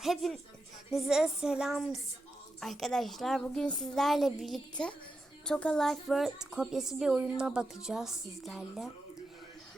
Hepinize selam arkadaşlar. Bugün sizlerle birlikte Toka Life World kopyası bir oyununa bakacağız sizlerle.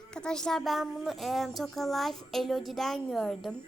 Arkadaşlar ben bunu e, Toka Life Elodie'den gördüm.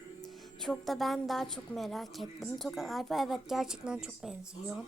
Çok da ben daha çok merak ettim. Toka Life'a evet gerçekten çok benziyor.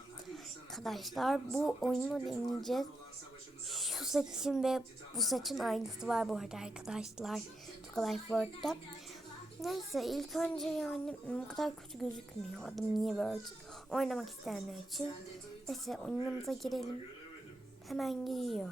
Arkadaşlar bu oyunu deneyeceğiz. Şu saçın ve bu saçın aynısı var bu arada arkadaşlar. Toka Life World'da. Neyse ilk önce yani bu kadar kötü gözükmüyor. Adım niye World. Oynamak isteyenler için. Neyse oyunumuza girelim. Hemen giriyor.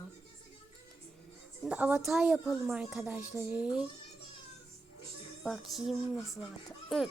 Şimdi avatar yapalım arkadaşlar. Bakayım nasıl avatar. Evet.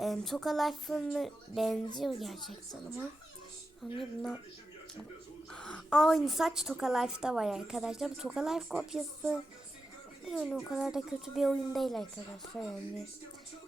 Ee, Toka Life'ın benziyor gerçekten ama. Hani buna Aynı saç Toka Life'da var arkadaşlar. Bu Toka Life kopyası. Yani o kadar da kötü bir oyun değil arkadaşlar yani.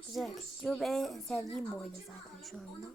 Güzel gidiyor ve en sevdiğim bu oyun zaten şu anda.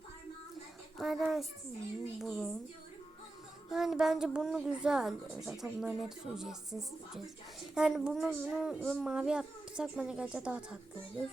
Nereden istediğim burun. Yani bence burnu güzel. Zaten bunların hepsi ücretsiz. ücretsiz. Yani bunu, bunu mavi yapsak bence gerçekten daha tatlı olur.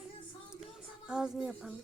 Ağzını yapalım.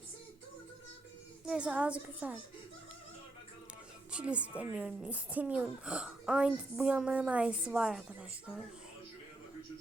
Neyse ağzı güzel. Çil istemiyorum. istemiyorum. Aynı bu yanların aynısı var arkadaşlar.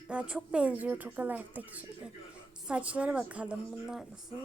Ya çok benziyor Toka Life'daki şekli. Saçlara bakalım. Bunlar nasıl?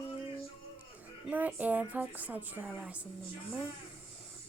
Bunlar e, farklı saçlar var sanırım ama.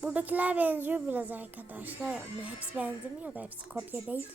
Buradakiler benziyor biraz arkadaşlar. Ama hepsi benzemiyor da hepsi kopya değil.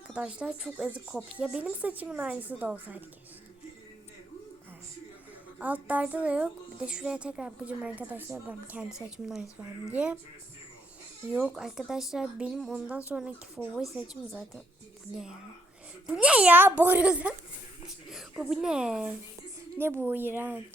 Arkadaşlar çok ezik kopya. Benim saçımın aynısı da olsaydı keşke. Evet. Altlarda da yok. Bir de şuraya tekrar bakacağım arkadaşlar. Ben kendi saçımın aynısı var diye. Yok arkadaşlar benim ondan sonraki favori saçım zaten. Ne ya? Bu ne ya? Boruza. bu, bu ne? Ne bu iğrenç.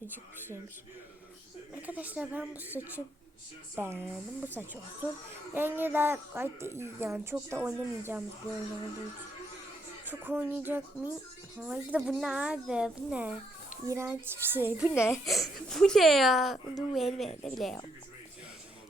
Gıcık bir şeymiş. Arkadaşlar ben bu saçı beğendim. Bu saç olsun. Rengi de gayet de iyi yani. Çok da oynamayacağım bir oyun olduğu. Çok oynayacak mıyım? Hayır da bu ne abi? Bu ne? İğrenç bir şey. Bu ne? bu ne ya? Bu benim elimde bile yok.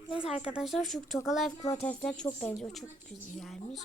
Neyse arkadaşlar şu Toka Life Protestler çok benziyor. Çok güzelmiş.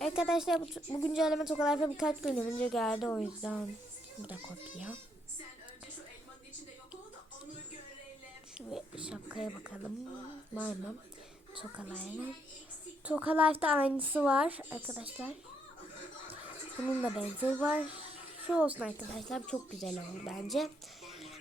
Arkadaşlar bu, bu güncelleme Toka Life'a birkaç gün önce geldi o yüzden bu da kopya. Şu şapkaya bakalım. Var mı? Toka Life. Toka Life'da aynısı var arkadaşlar. Bunun da benzeri var. Şu olsun arkadaşlar. Çok güzel oldu bence.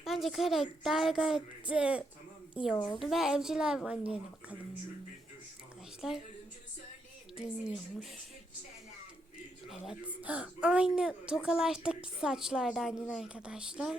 Bence karakter gayet e, iyi oldu. Ve evcil hayvanlarına bakalım. Arkadaşlar. Dinliyormuş. Evet. Aynı tokalaştaki saçlardan yine arkadaşlar.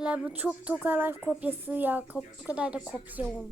La bu çok tokalar kopyası ya. Kop, bu kadar da kopya olmaz.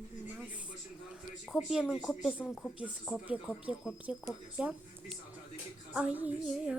Kopyanın kopyasının kopyası. Kopya kopya kopya kopya. Ay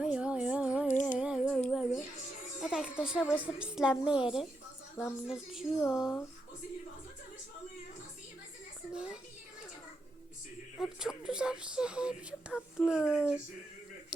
ay ay ay ay ay ay. Evet arkadaşlar burası pislenme yeri. Lan bunu uçuyor. Ne? Hep çok güzel bir şey. Hep çok tatlı.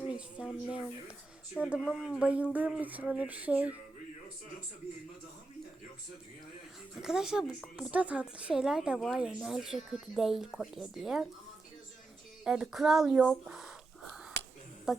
Ne Adamın bayıldığım bir tane bir şey. Arkadaşlar bu, burada tatlı şeyler de var yani her şey kötü değil kopya diye. Ee, bir kural yok. Bak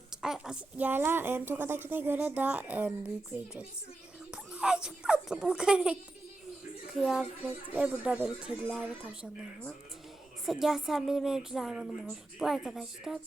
yerler em, Toka'dakine göre daha em, büyük ve ücretsiz. Bu ne çok tatlı bu karakter. Kıyafet ve burada böyle kediler ve tavşanlar var. İşte gel sen benim evcil hayvanım ol. Bu arkadaşlar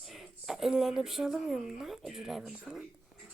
ellerine bir şey alamıyor bunlar evcil hayvanı falan.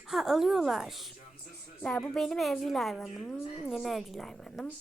Ha alıyorlar. Ya, bu benim evcil hayvanım. Yeni evcil hayvanım.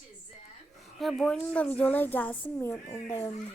Ya bu oyunun da videoları gelsin mi onu da yorumlara.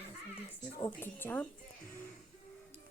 Okuyacağım.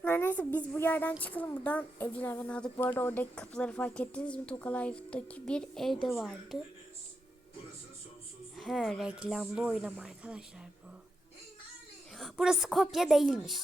Her neyse biz bu yerden çıkalım buradan evcil hayvan aldık. Bu arada oradaki kapıları fark ettiniz mi? Toka Life'daki bir evde vardı. He reklamda oynama arkadaşlar bu. Burası kopya değilmiş.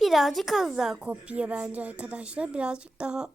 Birazcık az daha kopya bence arkadaşlar. Birazcık daha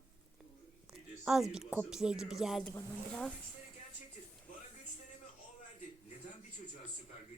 az bir kopya gibi geldi bana biraz.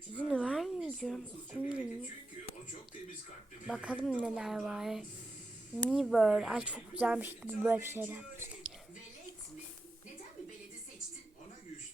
İzin vermeyeceğim. İzin Bakalım neler var. Miver. Ay çok güzelmiş böyle bir şeyler yapmışlar.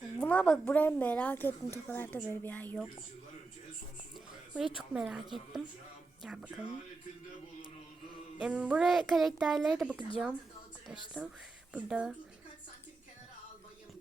Buna bak buraya merak ettim. Tokalarda böyle bir yer yok. Burayı çok merak ettim. Gel bakalım. Em, buraya karakterlere de bakacağım. arkadaşlar. Burada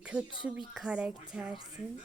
kötü bir karaktersin.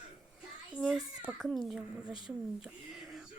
Neyse bakamayacağım, uğraşamayacağım.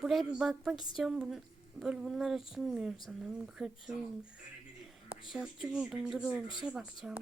Buraya bir bakmak istiyorum. Böyle bunlar açılmıyor sanırım. Kötüymüş. Şartçı buldum. Dur oğlum bir şey bakacağım.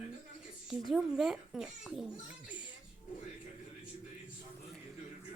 Geliyorum buraya. Yok inmiyormuş.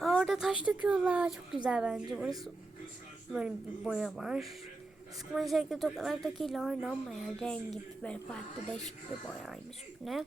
Aa, orada taş döküyorlar. Çok güzel bence. Orası böyle bir boya var. Sıkma şekli tokalardakiyle oynanmayan rengi böyle farklı değişik bir boyaymış. Bu ne?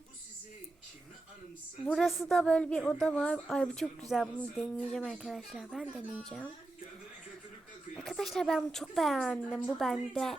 Burası da böyle bir oda var. Ay bu çok güzel. Bunu deneyeceğim arkadaşlar. Ben deneyeceğim. Arkadaşlar ben bunu çok beğendim. Bu bende.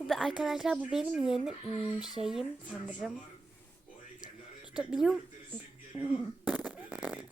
Bu be- arkadaşlar bu benim yeni hmm, şeyim sanırım. Tutabiliyor?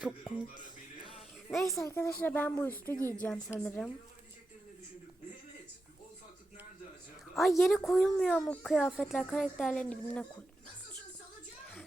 Çok komik. Neyse arkadaşlar ben bu üstü giyeceğim sanırım. Ay yere koyulmuyor mu kıyafetler karakterlerin dibine koy.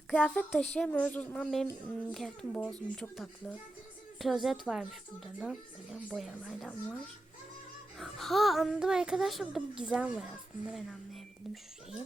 Kıyafet taşıyamıyoruz o zaman benim hmm, kıyafetim olsun çok tatlı. Klozet varmış burada da. Böyle boyalardan var. Ha anladım arkadaşlar burada bir gizem var aslında ben anlayabildim şu şeyi.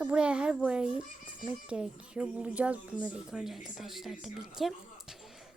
Ve buraya her boyayı dizmek gerekiyor. Bulacağız bunları ilk önce arkadaşlar tabii ki.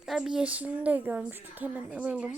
Bir yeşilini de görmüştük hemen alalım.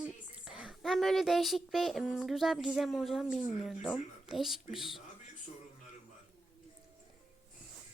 Ben böyle değişik ve güzel bir gizem olacağını bilmiyordum. Değişikmiş.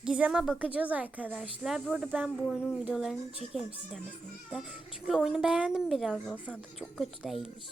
Gizem'e bakacağız arkadaşlar. Bu arada ben bu oyunun videolarını çekerim siz demesiniz de. Çünkü oyunu beğendim biraz olsa da çok kötü değilmiş.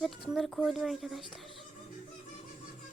Evet bunları koydum arkadaşlar.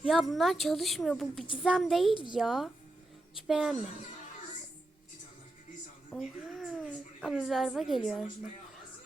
Ya bunlar çalışmıyor. Bu bir gizem değil ya. Hiç beğenmedim. Oha. Abi bir araba geliyor aslında.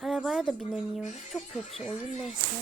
Arabaya da binemiyoruz. Çok kötü oyun neyse.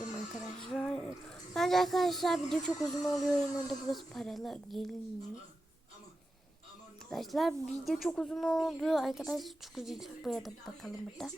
Mi arkadaşlar? Bence arkadaşlar video çok uzun oluyor. Yanında burası paralı gelinmiyor. Arkadaşlar video çok uzun oldu. Arkadaşlar çok uzayacak. Buraya da bakalım burada.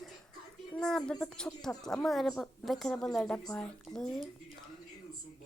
Na bebek çok tatlı ama araba bebek arabaları da farklı.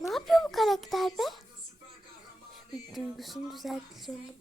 Ne yapıyor bu karakter be? Duygusunu düzelteceğim.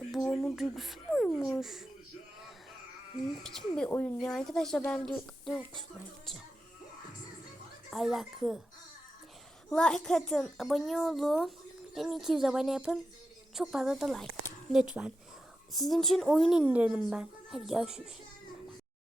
Ay, Bu onun duygusu muymuş? Ne biçim bir oyun ya arkadaşlar ben du duygusuna gideceğim. Alakı. Like atın, abone olun. Beni 200 abone yapın. Çok fazla da like. Lütfen. Sizin için oyun indirelim ben. Hadi görüşürüz.